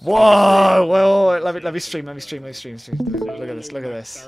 Whoa! Whoa! wait, Let me let me stream. Let me stream. Let me stream. stream. Look at this. Look at this.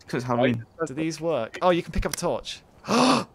Because Halloween. Do these work? Oh, you can pick up a torch. the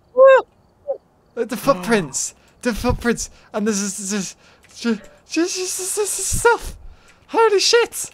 footprints. The footprints. And there's this, this, just, just, just, just, this stuff. Holy shit!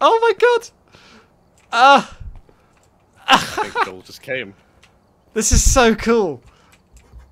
Oh my god! Ah! Big Joel just came. This is so cool.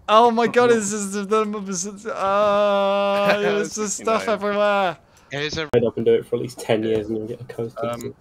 Oh my god, this is the the uh, there's just stuff everywhere. Here's a I'd up and do it for at least 10 years and you'll get a coast. Um,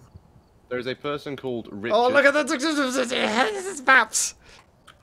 there's a person called Richard. Oh, look at the the maps.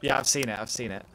Yeah, I've seen it. I've seen it.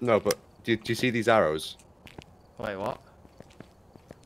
No, but do, do you see these arrows? Wait, what?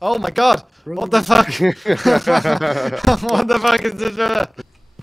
Oh my god! What the fuck? what the fuck is this?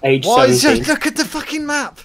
Age Why is 17 just look at the fucking map?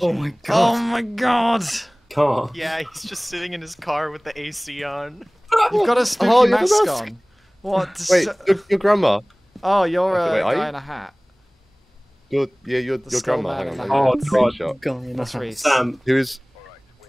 Oh my god. Oh my god! car. Yeah, he's just sitting in his car with the AC on. You've got a spooky Oh, mask mask. on. What? Wait, your, your grandma. Oh, you're Okay, a wait, are guy you? in a hat. Your, yeah, your, The your grandma. Hang on, the let me Oh, get a God. That's Reese. Sam, Who's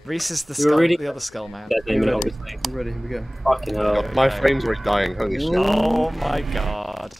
Reese is the You were skull, really- the other skull man. dead name it, obviously. Ready, here we go. Fucking hell. my frames were dying. Holy shit! Oh my god.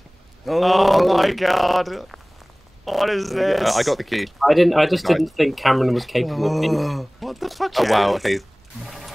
Oh my god. What is this? Uh, I got the key. I didn't. I just Right. didn't think Cameron was capable of being. What the fuck? Oh wow. Okay.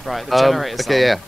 Right, the Um, generator's okay. on. Yeah.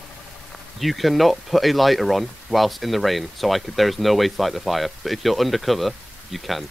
You cannot put a lighter on whilst in the rain, so I could. There is no way to light the fire. But if you're undercover, you can.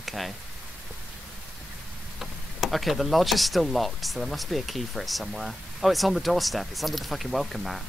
Okay. Okay, the lodge is still locked, so there must be a key for it somewhere. Oh, it's on the doorstep. It's under the fucking welcome mat.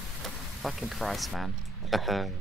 Fucking Christ, man. right.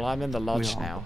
Well, I'm in the lodge now.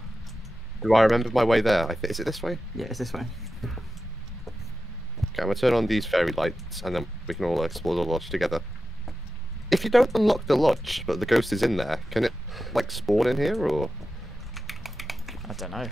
Do I remember my way there? I thi- Is it this way? Yeah, it's this way. Okay, I'm gonna turn on these fairy lights, and then we can all explore the lodge together. If you don't unlock the lodge, but the ghost is in there, can it like spawn in here, or I don't know.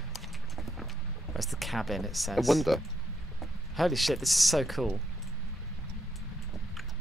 Where's the cabin? It says. I says. wonder? Holy shit, this is so cool.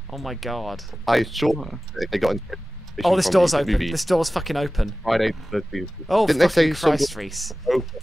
Oh my god. I sure they got. inspiration Oh, this door's open. movie This door's fucking open. Friday the 13th. Oh, Didn't they say some Christ, Reese. open?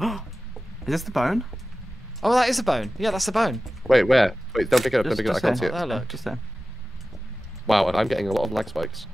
Is this the bone? Oh, that is a bone. Yeah, that's a bone. Wait, where? Wait, don't pick it up. Just, don't pick it up. I can't see it. Oh, look. Just there. Wow, and I'm getting a lot of lag spikes.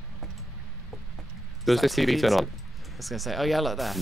Does this TV turn on? I was gonna say, oh yeah, look there.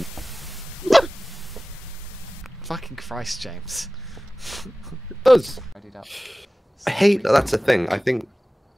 Fucking Christ, James. It does. I hate that. That's a thing. I think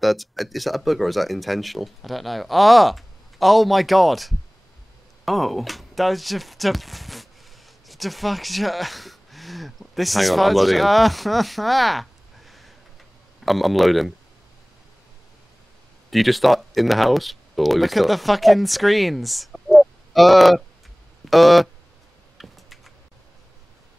that's that a bug or is that intentional? I don't know. Ah! Oh my god! Oh. That was just to, to fuck. This Hang is on, fun. I'm loading in. I'm I'm loading. Do you just start in the house or Look at the fucking screens. uh uh?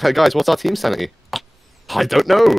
Hey guys, what's our team sanity? I don't know.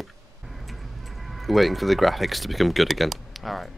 We're waiting for the graphics to become good again All right.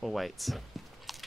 We'll wait.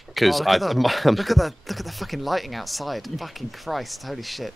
because Oh, I at the, I'm- look at the look at the fucking lighting outside. Fucking Christ! Holy shit!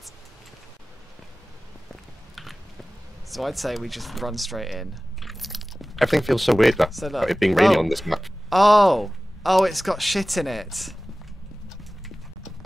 So I'd say we just run straight in. Everything feels so weird about So look- it being rainy oh. on this map. Oh, oh, it's got shit in it.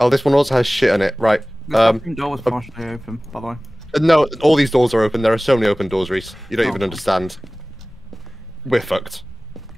Oh, this one also has shit in it. Right. The Um. door was partially open, by the way. Uh, No, all these doors are open. There are so many open doors, Reese. You don't Oh. even understand. We're fucked.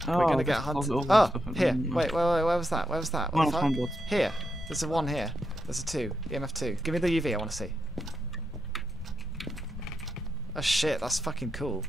Oh, We're gonna get there's hunted. all- all Oh, here. Wait, wait, wait. Where was that? Where was that? What One the on fuck? boards. Here. There's a one here. There's a two. EMF two. Give me the UV. I want to see. Oh shit! That's fucking cool.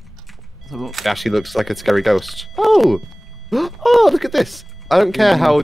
It actually looks like a scary ghost. Oh! Oh, look at this! I don't care how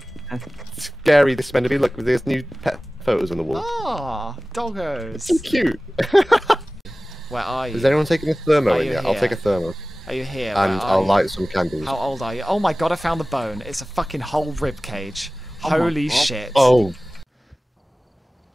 scary this is meant to be. Look, there's new pet photos on the wall. Ah, doggos. So cute! Where are you? Is anyone taking a thermo in yet? I'll take a thermo. Are you here? And Where are I'll you? light some candles. How old are you? Oh my god! I found the bone. It's a fucking whole rib cage. Oh Holy shit! Oh,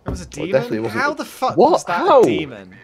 it was a demon. definitely wasn't How the- the fuck What? was that How? a demon?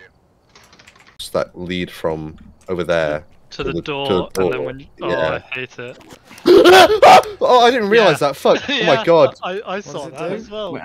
it's that lead from over there. To To the the- to door, and then when you, oh, yeah. I hate it. oh, I didn't realise Yeah. that. Fuck! Oh Yeah, my god! I, I saw it that do? as well. Wait,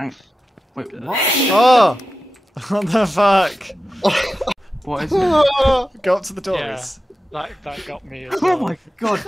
wait, what? Oh! What the fuck? What is it? Go up to the door. Yeah. That that got me as oh well. Oh my god!